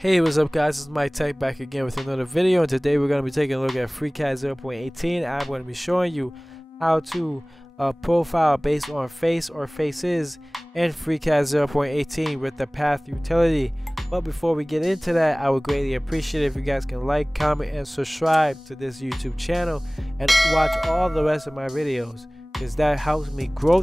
Hey, what's up guys? It's Mike Tech back again with another video and today we're going to be taking a look at FreeCAD 0.18. I'm going to be showing you how to uh, profile based on face or faces in FreeCAD 0.18 with the path utility. But before we get into that, I would greatly appreciate if you guys can like, comment, and subscribe to this YouTube channel and watch all the rest of my videos because that helps me grow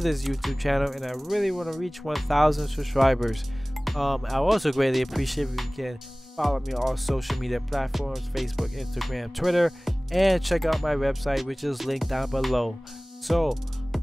this YouTube channel and I really want to reach 1,000 subscribers. Um, I also greatly appreciate if you can follow me on all social media platforms Facebook, Instagram, Twitter, and check out my website, which is linked down below. So,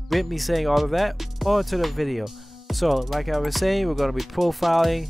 with me saying all of that, on to the video. So, like I was saying, we're going to be profiling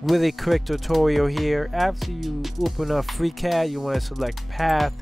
with a quick tutorial here. After you open up FreeCAD, you want to select Path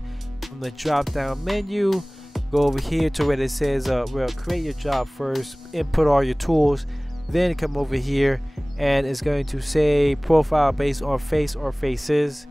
from the drop down menu. Go over here to where it says, uh, well, create your job first, input all your tools, then come over here and it's going to say profile based on face or faces.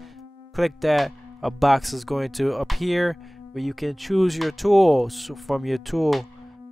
Click that. A box is going to appear where you can choose your tools from your tool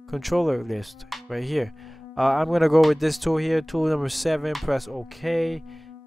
controller list right here. Uh, I'm gonna go with this tool here tool number seven press OK.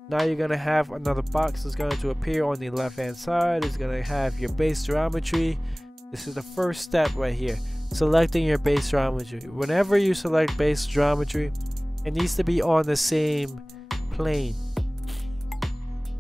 Now you're gonna have another box that's going to appear on the left hand side. It's gonna have your base geometry. This is the first step right here. Selecting your base geometry. Whenever you select base geometry it needs to be on the same plane.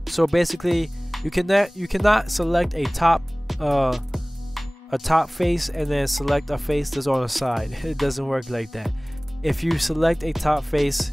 So basically you cannot you cannot select a top uh, a top face and then select a face that's on the side. It doesn't work like that. If you select a top face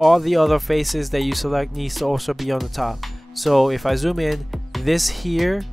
all the other faces that you select needs to also be on the top. So if I zoom in this here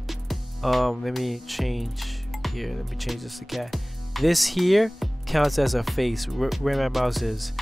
um, let me change here. Let me change this to cat this here counts as a face. Where my mouse is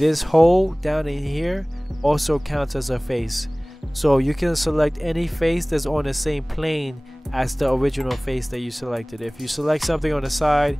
this hole down in here also counts as a face. So you can select any face that's on the same plane as the original face that you selected. If you select something on the side,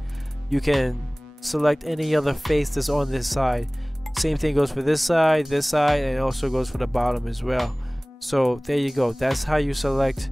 you can select any other face that's on this side. Same thing goes for this side, this side, and also goes for the bottom as well. So there you go. That's how you select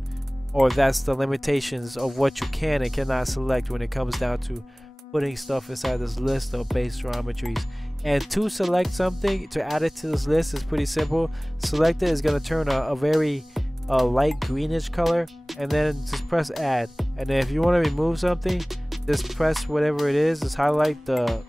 or that's the limitations of what you can and cannot select when it comes down to putting stuff inside this list of base geometries. And to select something to add it to this list is pretty simple. Select it is going to turn a, a very uh, light greenish color and then just press add. And then if you want to remove something just press whatever it is just highlight the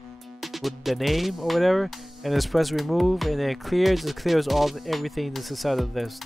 with the name or whatever and just press remove and then clear just clears all the, everything that's inside of the list.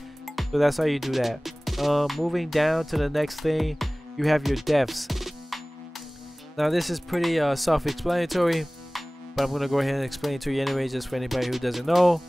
So that's how you do that. Um, moving down to the next thing you have your depths now this is pretty uh, self-explanatory but I'm to go ahead and explain it to you anyway just for anybody who doesn't know.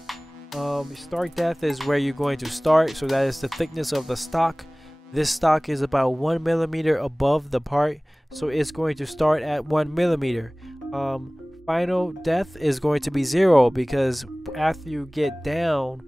Um, start depth is where you're going to start so that is the thickness of the stock. This stock is about one millimeter above the part so it's going to start at one millimeter. Um, final depth is going to be zero because after you get down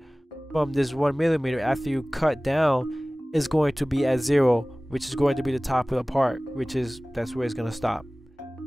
from this one millimeter after you cut down is going to be at zero which is going to be the top of the part which is that's where it's going to stop.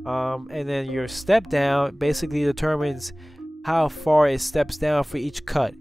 Um, and then your step down basically determines how far it steps down for each cut.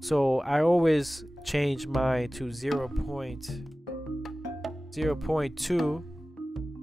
So I always change mine to 0. 0.2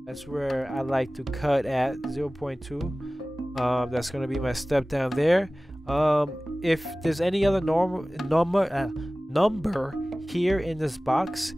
that's where I like to cut at 0.2 um, that's gonna be my step down there. Um, if there's any other normal number uh, number here in this box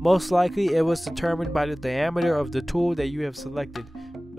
most likely it was determined by the diameter of the tool that you have selected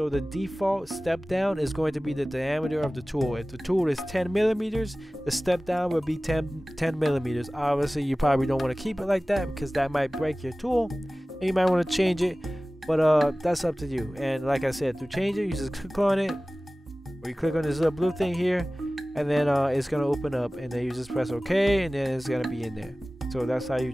so the default step down is going to be the diameter of the tool. If the tool is 10 millimeters, the step down will be 10, 10 millimeters. Obviously, you probably don't want to keep it like that because that might break your tool. And you might want to change it, but uh, that's up to you. And like I said, to change it, you just click on it, or you click on this little blue thing here, and then uh, it's gonna open up, and then you just press OK, and then it's gonna be in there. So that's how you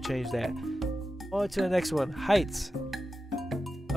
change that. On to the next one, heights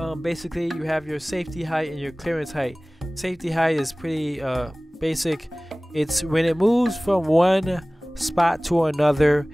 um, basically you have your safety height and your clearance height. Safety height is pretty uh, basic. It's when it moves from one spot to another,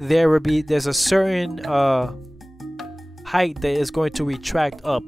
there will be there's a certain uh, height that is going to retract up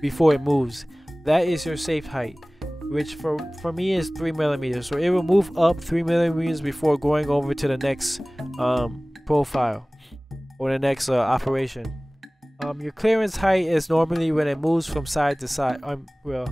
before it moves. That is your safe height, which for for me is three millimeters. So it will move up three millimeters before going over to the next um, profile or the next uh, operation. Um, your clearance height is normally when it moves from side to side. Um, well,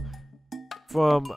from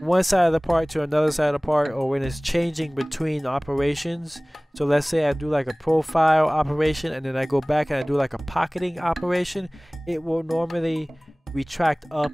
one side of the part to another side of the part or when it's changing between operations so let's say I do like a profile operation and then I go back and I do like a pocketing operation it will normally retract up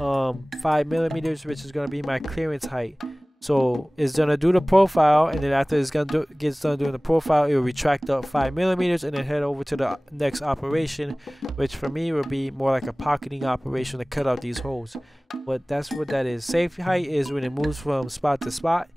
um, 5 millimeters which is going to be my clearance height so it's gonna do the profile, and then after it's gonna do gets done doing the profile, it will retract up five millimeters, and then head over to the next operation, which for me will be more like a pocketing operation to cut out these holes. But that's what that is. Safe height is when it moves from spot to spot,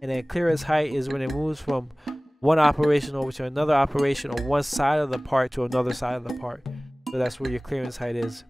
and then clearance height is when it moves from one operation over to another operation, or one side of the part to another side of the part. So that's where your clearance height is.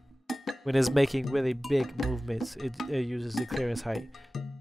When it's making really big movements, it, it uses the clearance height.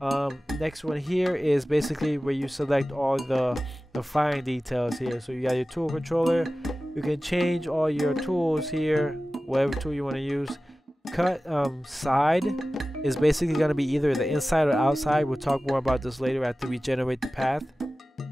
Um, next one here is basically where you select all the, the firing details here. So you got your tool controller. You can change all your tools here, whatever tool you want to use. Cut um, side is basically going to be either the inside or outside. We'll talk more about this later after we generate the path.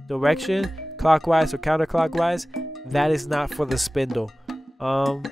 Direction, clockwise or counterclockwise, that is not for the spindle. Um,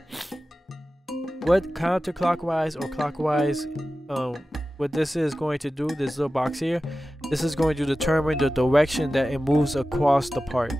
what counterclockwise or clockwise um, what this is going to do, this little box here, this is going to determine the direction that it moves across the part.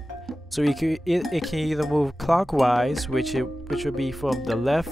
So it can, it, it can either move clockwise, which it which would be from the left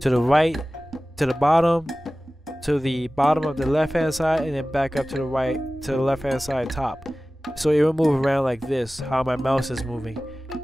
to the right, to the bottom, to the bottom of the left hand side, and then back up to the right, to the left hand side top. So it will move around like this, how my mouse is moving.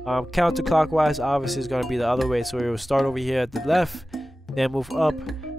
Um, counterclockwise obviously is going to be the other way, so it will start over here at the left, then move up,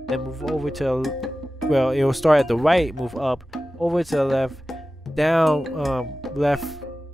then move over to well it will start at the right move up over to the left down um, left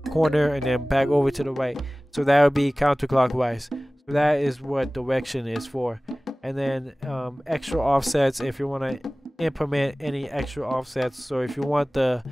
corner and then back over to the right. So that would be counterclockwise. So that is what direction is for. And then um, extra offsets if you want to implement any extra offsets. So if you want the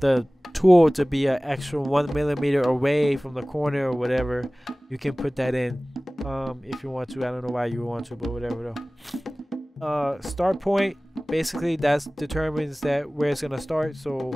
the tool to be an extra one millimeter away from the corner or whatever you can put that in um, if you want to. I don't know why you want to but whatever though. Uh, start point basically that determines that where it's gonna start. So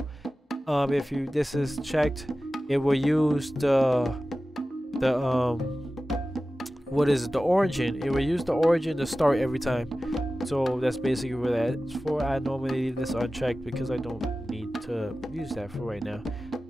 um, if you this is checked it will use the the um what is it, the origin. It will use the origin to start every time. So that's basically what that's for. I normally leave this unchecked because I don't need to use that for right now.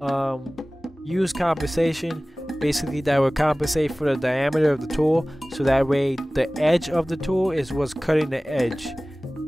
Um, use compensation. Basically that will compensate for the diameter of the tool. So that way the edge of the tool is what's cutting the edge.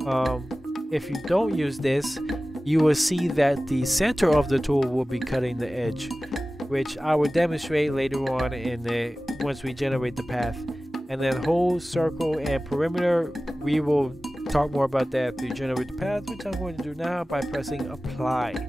Um, if you don't use this, you will see that the center of the tool will be cutting the edge, which I will demonstrate later on in the once we generate the path. And then hole, circle, and perimeter, we will talk more about that you generate the path, which I'm going to do now by pressing apply.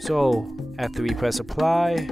So after we press apply,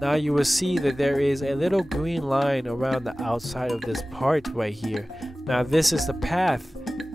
now you will see that there is a little green line around the outside of this part right here. Now this is the path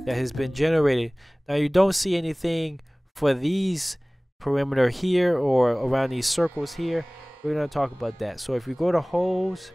that has been generated. Now you don't see anything for these perimeter here or around these circles here. We're going to talk about that. So if you go to holes,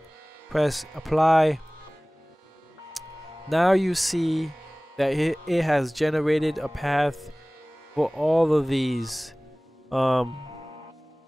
press apply. Now you see that it, it has generated a path for all of these um,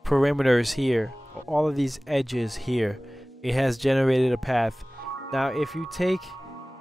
perimeters here, all of these edges here. It has generated a path. Now if you take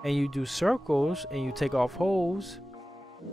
and you do circles and you take off holes,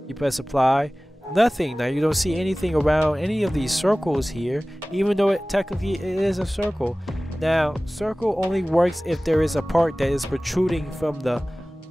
you press apply, nothing. Now you don't see anything around any of these circles here, even though it technically it is a circle. Now, circle only works if there is a part that is protruding from the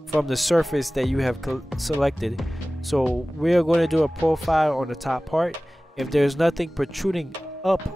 from the surface that you have selected. So we're going to do a profile on the top part. If there's nothing protruding up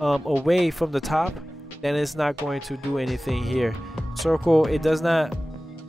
um, away from the top, then it's not going to do anything here. Circle, it does not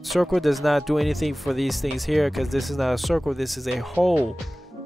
circle does not do anything for these things here because this is not a circle this is a hole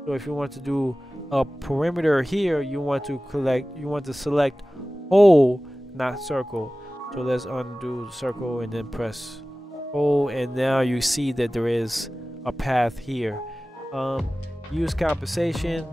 so if you want to do a perimeter here you want to collect you want to select hole not circle. So let's undo circle and then press hole and now you see that there is a path here. Um, use compensation.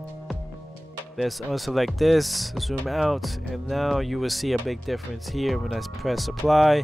Let's unselect this zoom out and now you will see a big difference here when I press apply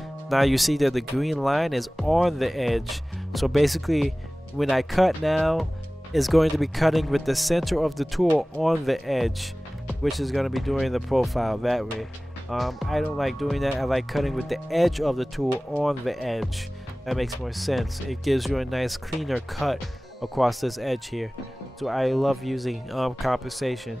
now you see that the green line is on the edge. So basically when I cut now it's going to be cutting with the center of the tool on the edge which is going to be doing the profile that way. Um, I don't like doing that. I like cutting with the edge of the tool on the edge. That makes more sense. It gives you a nice cleaner cut across this edge here. So I love using um, compensation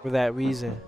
for that reason.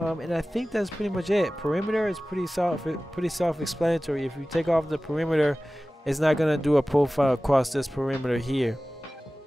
Um, and I think that's pretty much it. Perimeter is pretty self pretty self-explanatory. If you take off the perimeter, it's not gonna do a profile across this perimeter here.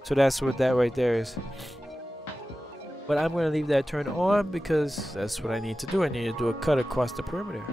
So that's what that right there is. But I'm gonna leave that turned on because that's what I need to do. I need to do a cut across the perimeter.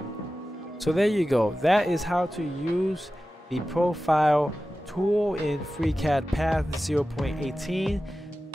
So there you go. That is how to use the profile tool in FreeCAD Path 0.18.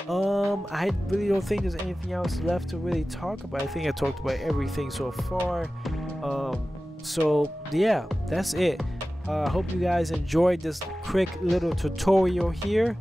Um, I really don't think there's anything else left to really talk about. I think I talked about everything so far. Um, so yeah, that's it. I uh, hope you guys enjoyed this quick little tutorial here.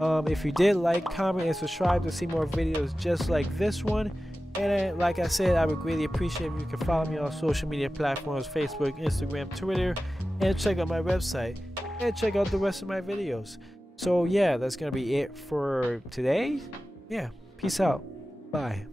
Um, if you did, like, comment, and subscribe to see more videos just like this one. And uh, like I said, I would greatly appreciate if you can follow me on social media platforms Facebook, Instagram, Twitter, and check out my website and check out the rest of my videos. So yeah, that's gonna be it for today. Yeah, peace out. Bye.